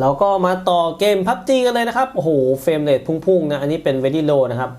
เราก็มาต่อเกมพับจีกันเลยนะครับ โอ้โห เฟรมเรทพุ่งๆนะ อันนี้เป็นเวดี้โลนะครับ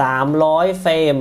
300 เฟรม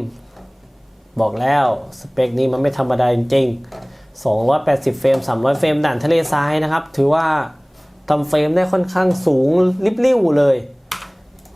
บอกแล้ว สเปคนี้มันไม่ธรรมดาจริงๆ 280 เฟรม 300 เฟรมด่านทะเลทรายนะครับ ถือว่าทำเฟรมได้ค่อนข้างสูงริบลิ่วเลย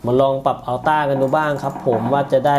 มาลองปรับอัลต้ากันดูบ้างครับผมว่าจะได้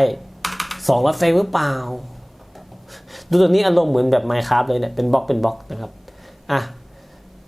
200 เฟรมหรือเปล่า ดูตัวนี้อารมณ์เหมือนแบบ Minecraft เลยเนี่ย เป็นบล็อกเป็นบล็อกนะครับ อะ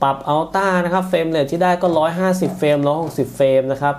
ปรับอัลต้านะครับเฟรมเรทที่ได้ก็ 150 เฟรม 160 เฟรมนะครับ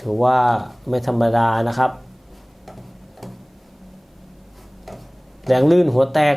ถือว่าไม่ธรรมดานะครับ แรงลื่นหัวแตก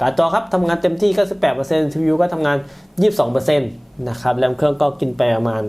การจอครับทำงานเต็มที่ 98% CPU ก็ทำงาน 22%นะครับ แรมเครื่องก็กินไปประมาณ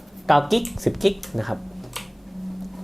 9กิก10กิกนะครับ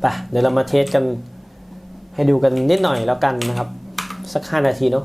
ไปเดี๋ยวเรามาเทสกันให้ดูกันนิดหน่อยแล้วกันนะครับ สัก 5 นาทีเนาะ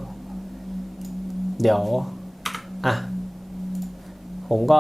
เดี๋ยว อะผมก็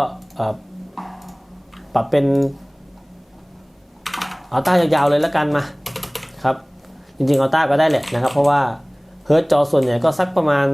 ปรับเป็นอัลต้ายาวๆเลยแล้วกันมาครับ จริงๆอัลต้าก็ได้แหละนะครับ เพราะว่าเฮิร์ตจอส่วนใหญ่ก็สักประมาณ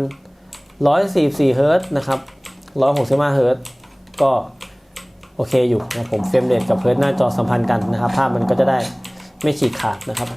144เฮิร์ตนะครับ165เฮิร์ตก็โอเคอยู่นะผมเฟรมเรทกับเฮิร์ตหน้าจอสัมพันธ์กันนะครับ ภาพมันก็จะได้ไม่ฉีกขาดนะครับ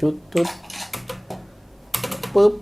จุดจุดปึ๊บ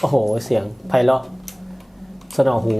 โอ้โห เสียงไพเราะ สนอหู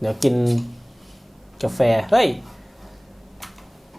เดี๋ยวกินกาแฟ เฮ้ย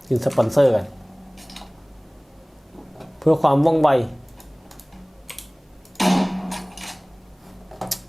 กินสปอนเซอร์กัน เพื่อความว่องไว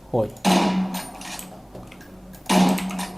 โอ้ย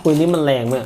ปืนนี้มันแรงมาก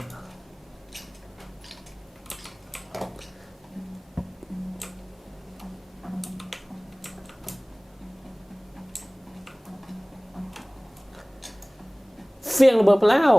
เฟียงระเบิดไปแล้ว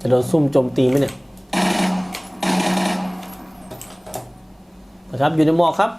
จะโดนซุ่มโจมตีไหมเนี่ยนะครับอยู่ในหมอกครับ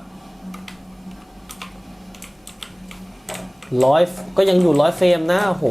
ร้อยก็ยังอยู่ร้อยเฟรมนะโอ้โห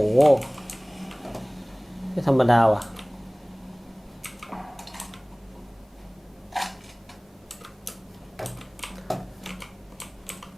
ไม่ธรรมดาว่ะ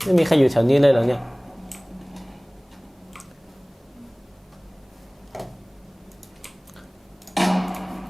ไม่มีใครอยู่แถวนี้เลยเหรอเนี่ย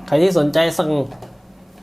ใครที่สนใจสั่ง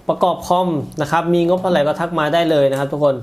ประกอบคอมนะครับ มีงบเท่าไหร่ก็ทักมาได้เลยนะครับทุกคน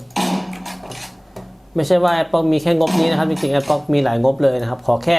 ไม่ใช่ว่า Apple มีแค่งบนี้นะครับจริงๆ Apple มีหลายงบเลยนะครับ ขอแค่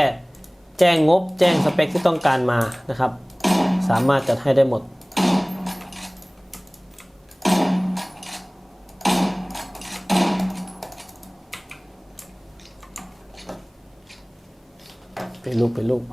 แจ้งงบแจ้งสเปคที่ต้องการมานะครับ สามารถจัดให้ได้หมด เป็นลูกเป็นลูก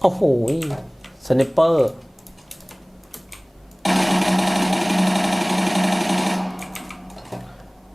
โอ้โหสไนเปอร์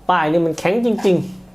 ป้ายนี่มันแข็งจริง ๆ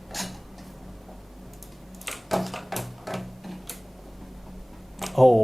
โอ้โห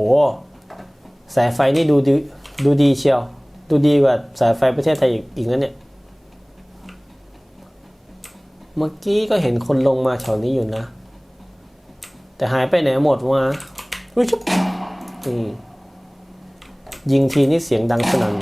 สายไฟนี่ดูดีดูดีเชียว ดูดีกว่าสายไฟประเทศไทยอีกอีกนะเนี่ย เมื่อกี้ก็เห็นคนลงมาแถวนี้อยู่นะ แต่หายไปไหนหมดวะอุ้ยชุบอืมยิงทีนี่เสียงดังสนั่น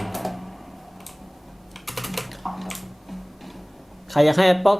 ใครอยากให้แอปป๊อก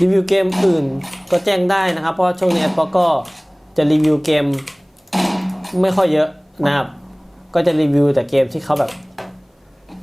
รีวิวเกมอื่นก็แจ้งได้นะครับ เพราะช่วงนี้แอปป๊อกก็จะรีวิวเกมไม่ค่อยเยอะนะครับ ก็จะรีวิวแต่เกมที่เขาแบบ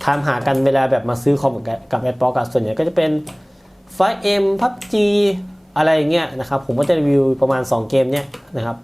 ถามหากันเวลาแบบมาซื้อคอมกับแอปป๊อกส่วนใหญ่ก็จะเป็นไฟเอ็มพับจี อะไรอย่างเงี้ยนะครับ ผมก็จะรีวิวประมาณ 2 เกมเนี้ยนะครับ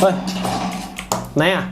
เฮ้ย ไหนอะ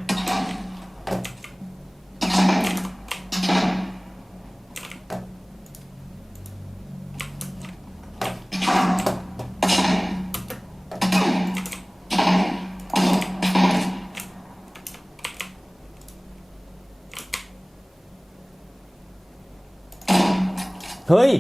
เฮ้ย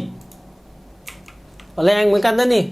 แรงเหมือนกันนะนี่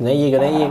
ไหนอีกอยู่ไหนอีก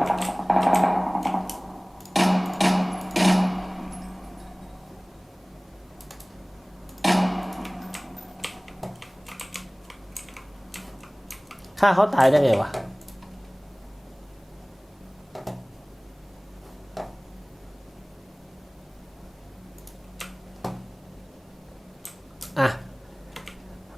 ฆ่าเขาตายได้ไงวะ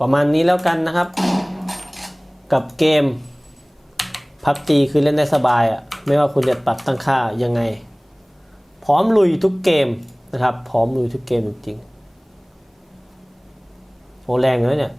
ประมาณนี้แล้วกันนะครับ กับเกมพับจีคือเล่นได้สบายอะ่ะไม่ว่าคุณจะปรับตั้งค่ายังไง พร้อมลุยทุกเกมนะครับ พร้อมลุยทุกเกมจริงๆโอแรงเลยเนี่ย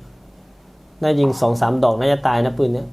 น่ายิงสองสามดอกน่าจะตายนะปืนเนี้ย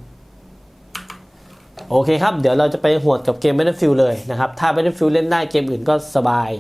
โอเคครับ เดี๋ยวเราจะไปหวดกับเกม Battlefield เลยนะครับ ถ้า Battlefield เล่นได้เกมอื่นก็สบาย